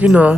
Güno.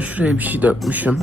Şuraya bir şey dökmüşüm.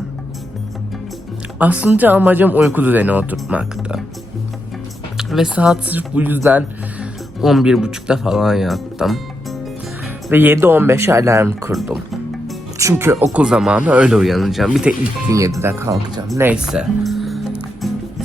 Aslında amacım uyku düzeni oturtmaktı. Ve saat sırf bu yüzden 11.30'da falan yattım. Ve 7.15'e alarm kurdum. Çünkü okul zamanı öyle uyanacağım. Bir de ilk gün 7'de kalkacağım. Neyse.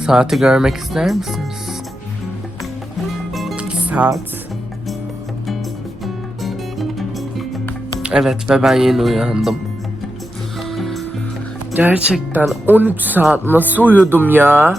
Saati görmek ister misiniz? Saat. Evet ve ben yeni uyandım. Gerçekten 13 saat nasıl uyudum ya?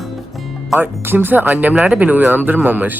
Ay, kimse annemler de beni uyandırmamış.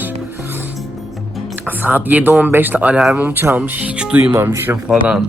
Saat 7.15'te alarmım çalmış hiç duymamışım falan.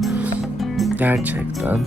Gerçekten.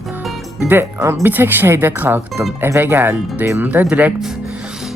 Bir de bir tek şeyde kalktım. Eve geldiğimde direkt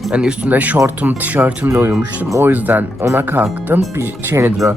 hani üstümde şortum, tişörtümle uyumuştum. O yüzden ona kalktım. Bir şey nedir o?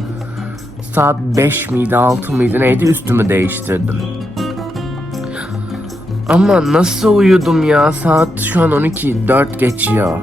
Saat 5 miydi 6 mıydı neydi üstümü değiştirdim. Ama nasıl uyudum ya saat şu an 12 4 geçiyor.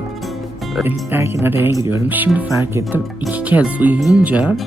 Derken araya giriyorum. Şimdi fark ettim. iki kez uyuyunca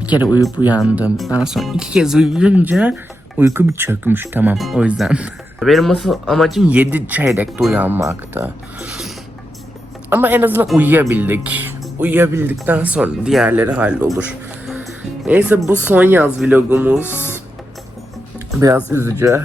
bir kere uyuyup uyandım. Daha sonra iki kez uyuyunca uyku bir çökmüş tamam o yüzden. Benim asıl amacım 7 çeyrekte uyanmaktı. Ama en azından uyuyabildik. Uyuyabildikten sonra diğerleri hallolur. Neyse bu son yaz vlogumuz. Biraz üzücü.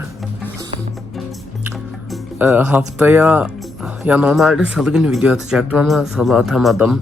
Ee, haftaya ya normalde salı günü video atacaktım ama salı atamadım.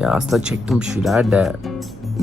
Ya aslında çektim bir şeyler de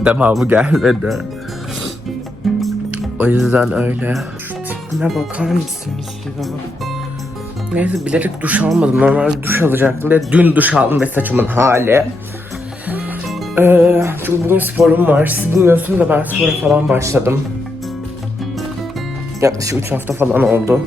devamı gelmedi. O yüzden öyle. Şu tipime bakar mısınız ya? Neyse bilerek duş almadım. Normalde duş alacaktım ve dün duş aldım ve saçımın hali. Ee, çünkü bugün sporum var. Siz bilmiyorsunuz da ben spora falan başladım. Yaklaşık 3 hafta falan oldu.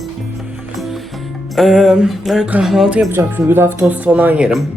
Ee, yani kahvaltı yapacağım şimdi yulaf tost falan yerim.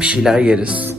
Bir şeyler yeriz.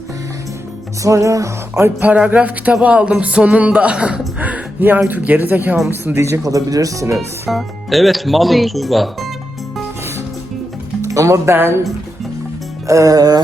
Sonra ay paragraf kitabı aldım sonunda. Niye Aytu gerizekalı mısın diyecek olabilirsiniz. Evet malum. Tuğba. Ama ben eee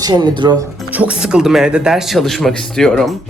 şey nedir o? Çok sıkıldım evde ders çalışmak istiyorum.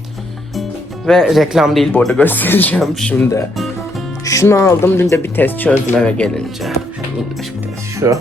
Ve reklam değil bu arada göstereceğim şimdi. Şunu aldım dün de bir test çözdüm eve gelince. İngiliz bir test şu.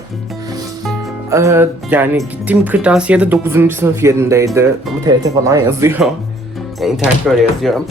Eee, yani gittiğim kırtasiyede 9. sınıf yerindeydi. Ama TRT falan yazıyor. Yani internette öyle yazıyorum.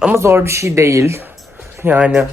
Ama zor bir şey değil. Yani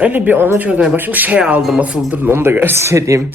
Öyle bir onu çözmeye başladım. Şey aldım asıl onu da göstereyim.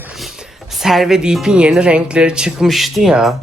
Serve Deep'in yeni renkleri çıkmıştı ya.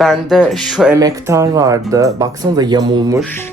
Bende şu emektar vardı. Baksanıza yamulmuş.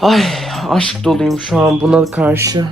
Ay aşk doluyum şu an buna karşı.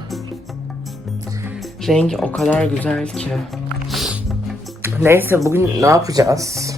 Rengi o kadar güzel ki. Neyse bugün ne yapacağız?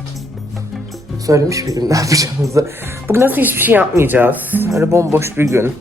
Söylemiş bir gün ne yapacağımızı. Bugün nasıl hiçbir şey yapmayacağız. Öyle bomboş bir gün.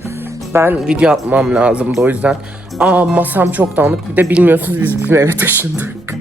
Ben video atmam lazımdı o yüzden. Aa masam çok dağınık. Bir de bilmiyorsunuz biz bizim eve taşındık.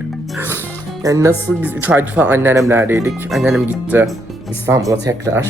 Yani nasıl biz 3 aydır falan anneannemlerdeydik. Anneannem gitti İstanbul'a tekrar.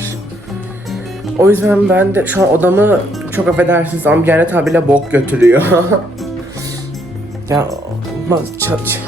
O yüzden ben de şu an odamı çok affedersiniz amcane tabirle bok götürüyor. ya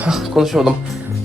konuşamadım.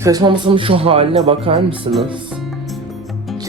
Çalışma masamın şu haline bakar mısınız?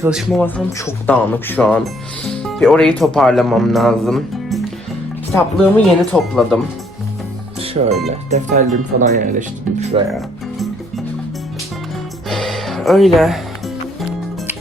Çalışma masam çok dağınık şu an. Bir orayı toparlamam lazım. Kitaplığımı yeni topladım. Şöyle defterlerimi falan yerleştirdim şuraya. Öyle.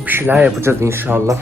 Bir şeyler yapacağız inşallah.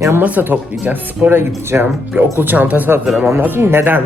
Yani masa toplayacağız, spora gideceğim. Bir okul çantası hazırlamam lazım. Neden?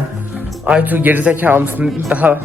Aytu gerizekalı mısın? Daha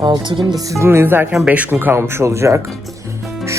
6 gün de siz izlerken 5 gün kalmış olacak.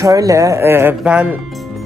Şöyle e, ben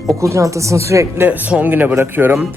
okul çantasını sürekli son güne bırakıyorum.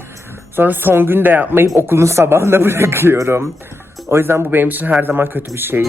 Sonra son günde yapmayıp okulun sabahına bırakıyorum. O yüzden bu benim için her zaman kötü bir şey.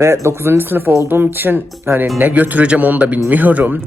Ve 9. sınıf olduğum için hani ne götüreceğim onu da bilmiyorum.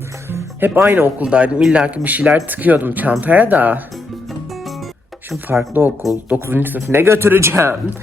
Hep aynı okuldaydım. İlla ki bir şeyler tıkıyordum çantaya da. Şimdi farklı okul. 9. sınıf ne götüreceğim?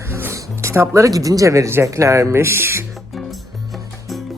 Kitapları gidince vereceklermiş.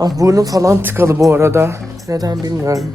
Ah burnum falan tıkalı bu arada. Neden bilmiyorum.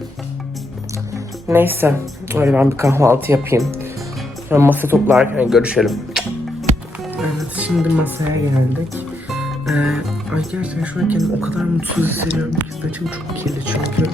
Neyse. Öyle ben bir kahvaltı yapayım. Sonra masa toplarken görüşelim. Evet şimdi masaya geldik. Ee, ay gerçekten şu an kendimi o kadar mutsuz hissediyorum ki saçım çok kirli çünkü.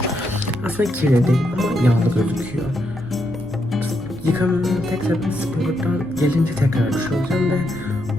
Aslında kirli değil ama yağlı gözüküyor. Yıkamamın tek sebebi spordan gelince tekrar duş alacağım ve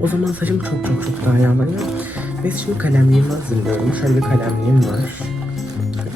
o zaman saçım çok çok çok daha yağlanıyor. Ve şimdi kalemliğimi hazırlıyorum. Şöyle bir kalemliğim var.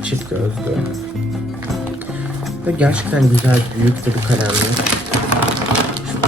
Çift gözlü. Ve gerçekten güzel büyük de bir kalemlik.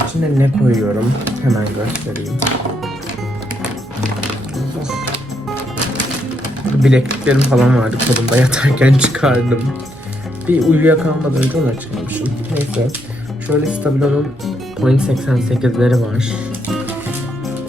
İçine ne koyuyorum hemen göstereyim. Bilekliklerim falan vardı kolumda yatarken çıkardım. Bir uyuyakalmadan önce onu açmışım. Neyse. Şöyle Stabilo'nun point 88'leri var.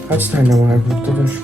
Kaç tane var burada dur.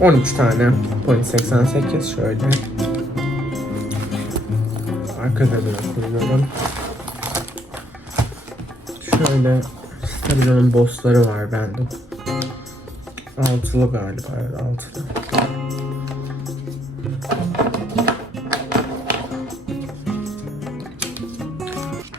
13 tane point 88 şöyle. Arka gözüne koyuyorum. Şöyle Stabilo'nun bossları var bende. Altılı galiba evet altılı.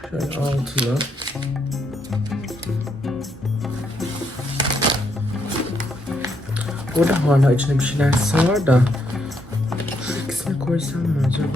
Şöyle altılı. Burada hala içinde bir şeyler var da şu ikisini koysam mı acaba?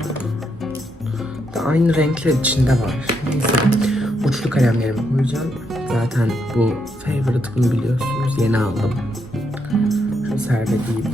Da aynı renkler içinde var. Neyse. Uçlu kalemlerimi koyacağım. Zaten bu favorite bunu biliyorsunuz. Yeni aldım. Şu serveleyip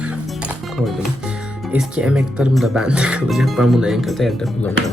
koydum. Eski emektarım da bende kalacak. Ben bunu en kötü evde kullanırım.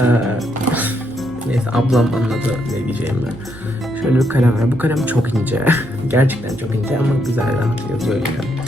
Ee, neyse ablam anladı ne diyeceğimi. Şöyle bir kalem var. Bu kalem çok ince. Gerçekten çok ince ama güzel rahat yazıyor yine.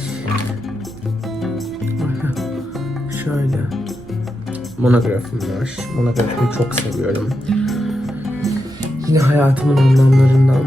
Şöyle. Monografım var. Monografımı çok seviyorum. Yine hayatımın anlamlarından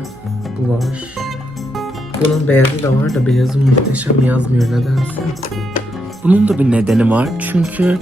bu var. Bunun beyazı da var da beyazı muhteşem yazmıyor nedense. Bunun da bir nedeni var. Çünkü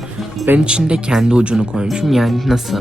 ben içinde kendi ucunu koymuşum. Yani nasıl?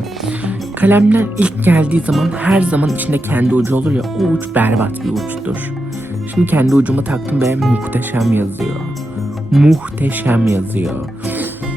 Kalemler ilk geldiği zaman her zaman içinde kendi ucu olur ya. O uç berbat bir uçtur. Şimdi kendi ucumu taktım ve muhteşem yazıyor. Muhteşem yazıyor.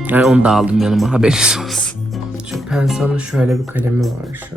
Yani onu da aldım yanıma haberiniz olsun. Şu Pensa'nın şöyle bir kalemi var şu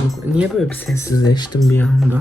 an. Niye böyle bir sessizleştim bir anda?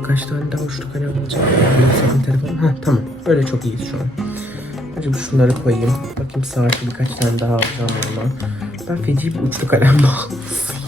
Birkaç tane daha kalem alacağım. Yok sakın telefon. Ha tamam. Böyle çok iyiyiz şu an. Önce şunları koyayım. Bakayım saati birkaç tane daha alacağım ondan. Ben feci bir uçlu kalem bağımlısıyım.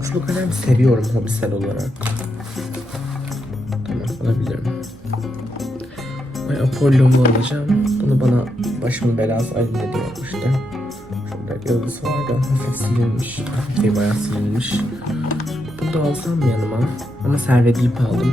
Uçlu kalem seviyorum hobisel olarak. Tamam alabilirim. Ay Apollo'mu alacağım. Bunu bana başımın belası Ali ne diyormuştu. Yıldızı var da hafif silinmiş. Hafif bayağı silinmiş. Bunu da alsam yanıma? Ama servedip aldım.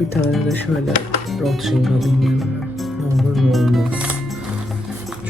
Bir tane de şöyle Rothschild alayım yanıma. Ne olur ne olmaz.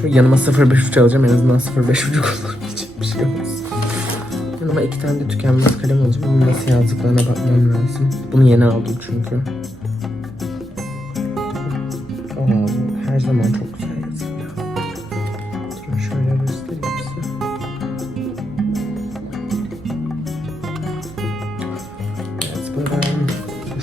Şöyle yanıma 0.5 alacağım en azından 0.5 olabilecek bir şey olsun. Yanıma iki tane de tükenmez kalem alacağım. Bunun nasıl yazdıklarına bakmam lazım. Bunu yeni aldım çünkü. Aa, her zaman çok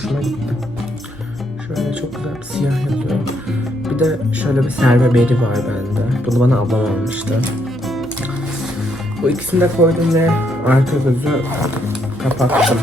hoşuma. Şöyle çok güzel bir siyah yazıyor. Bir de şöyle bir serve beri var bende. Bunu bana ablam almıştı. Bu ikisini de koydum ve arka gözü kapattım.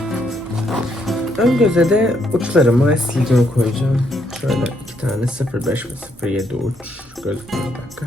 Ön göze de uçlarımı ve silgimi koyacağım. Şöyle iki tane 05 ve 07 uç gözüküyor. Bir dakika.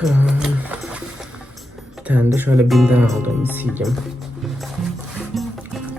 Hmm. Bir tane de şöyle binden aldığım bir silgim.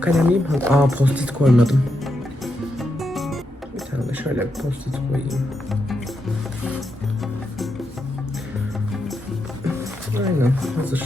Kalemliğim hazır. Aa post-it koymadım. Bir tane de şöyle bir post-it koyayım. Aynen hazır.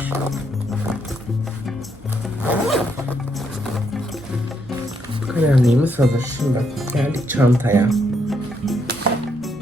Kalemliğimiz hazır. Şimdi geldik çantaya.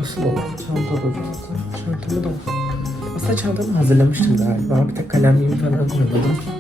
Asıl olan çantada zaten. Çantamı da aslında çantamı hazırlamıştım galiba. Bir tek kalemliğimi falan koymadım.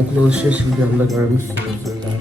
Okul alışveriş videomda görmüşsünüzdür zaten.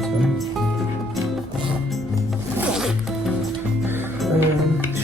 Ee,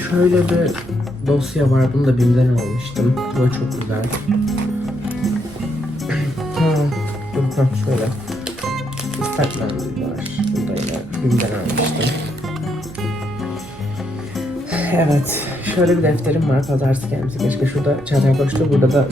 şöyle bir dosya var. Bunu da BİM'den almıştım. Bu da çok güzel. ha, dur ha şöyle. Mendil var. Bunu da yine BİM'den almıştım. evet. Şöyle bir defterim var. Pazartesi gelmesi. Keşke şurada Çağatay Koç'ta burada da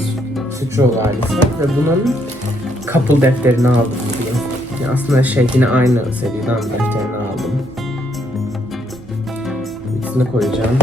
Sütroğlu ailesi. Ve bunun couple defterini aldım diyeyim. Yani aslında şey yine aynı seriden defterini aldım. İkisini koyacağım.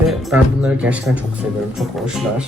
Ve ben bunları gerçekten çok seviyorum. Çok hoşlar.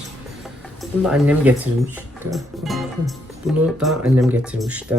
Bunu da annem getirmişti. Bunu da annem getirmişti.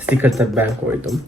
Sticker tabii ben koydum.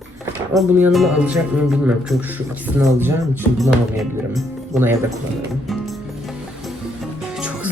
Ama bunu yanıma alacak mıyım bilmiyorum. Çünkü şu ikisini alacağım için bunu almayabilirim. Bunu evde kullanırım.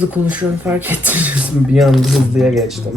Hızlı konuşuyorum fark ettiniz mi? Bir anda hızlıya geçtim.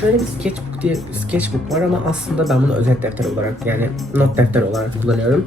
Şöyle bir sketchbook diye bir sketchbook var ama aslında ben bunu özet defter olarak yani not defter olarak kullanıyorum.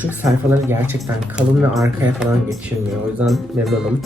Çünkü sayfaları gerçekten kalın ve arkaya falan geçirmiyor. O yüzden memnunum.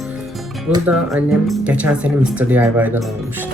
Bunu da annem geçen sene Mr. DIY'dan almıştı.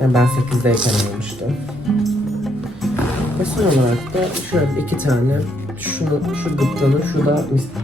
Yani ben 8'deyken almıştım. Ve son olarak da şöyle iki tane şunu, şu gıptanı, şu da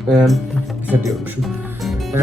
e, bize diyormuşum.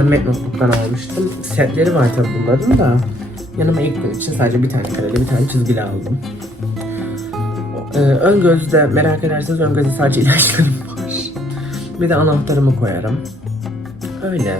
Mac Notebook'tan almıştım. Setleri var tabi bunların da. Yanıma ilk gün için sadece bir tane kareli, bir tane çizgili aldım. Ee, ön gözde merak ederseniz ön gözde sadece ilaçlarım var. Bir de anahtarımı koyarım. Öyle.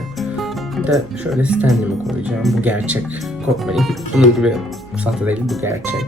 Bir de şöyle Stanley'mi koyacağım. Bu gerçek. Korkmayın. Bunun gibi sahte değil, bu gerçek.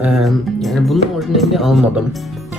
Ee, yani bunun orijinalini almadım.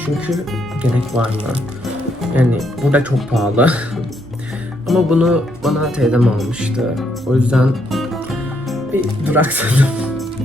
Çünkü gerek var mı? Yani burada çok pahalı. Ama bunu bana teyzem almıştı. O yüzden bir duraksadım.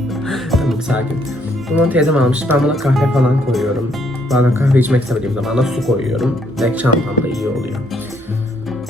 tamam sakin. Bunu teyzem almıştı. Ben buna kahve falan koyuyorum. Bazen kahve içmek istemediğim zaman da su koyuyorum. Ve çantamda iyi oluyor.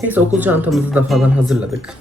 Neyse okul çantamızı da falan hazırladık.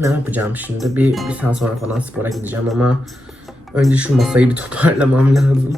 Ne yapacağım şimdi? Bir, bir saat sonra falan spora gideceğim ama önce şu masayı bir toparlamam lazım.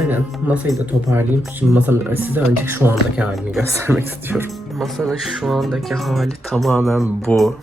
Aynen masayı da toparlayayım. Şimdi masanın size önce şu andaki halini göstermek istiyorum. Masanın şu andaki hali tamamen bu.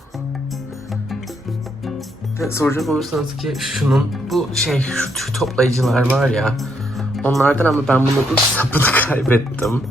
Ve soracak olursanız ki şunun bu şey şu tüy toplayıcılar var ya onlardan ama ben bunun sapını kaybettim.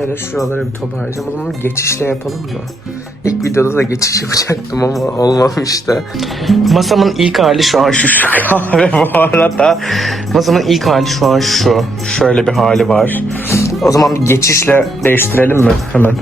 Öyle şuraları bir toparlayacağım. O zaman geçişle yapalım mı? Videoda da geçiş yapacaktım ama olmamıştı. Masamın ilk hali şu an şu, şu kahve bu arada. Masamın ilk hali şu an şu. Şöyle bir hali var. O zaman geçişle değiştirelim mi? Hemen.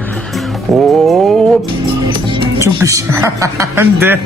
Oo. Çok güzeldi.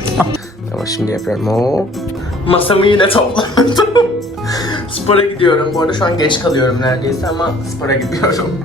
Ama şimdi yapıyorum. Hop. Masamı yine topladım. spora gidiyorum. Bu arada şu an geç kalıyorum neredeyse ama spora gidiyorum.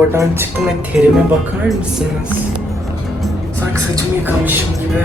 Oradan çıktım ve terime bakar mısınız? Sanki saçımı yıkamışım gibi.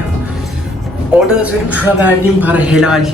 Orada da söyleyeyim şuna verdiğim para helal.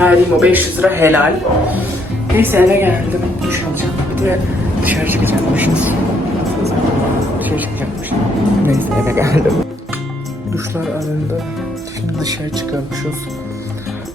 Verdiğim o 500 lira helal. Neyse eve geldim. Duş alacağım. Bir de dışarı çıkacakmışız. Dışarı çıkacakmışız. Neyse eve geldim. Duşlar arındı. Şimdi dışarı çıkıyormuşuz.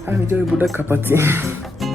Ben videoyu burada kapatayım.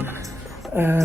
Eee,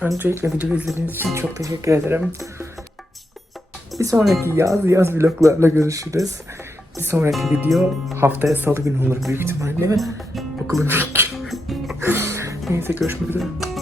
Öncelikle videoyu izlediğiniz için çok teşekkür ederim. Bir sonraki yaz yaz vloglarla görüşürüz. Bir sonraki video haftaya salı günü olur büyük ihtimalle okulun ilk. Neyse görüşmek üzere.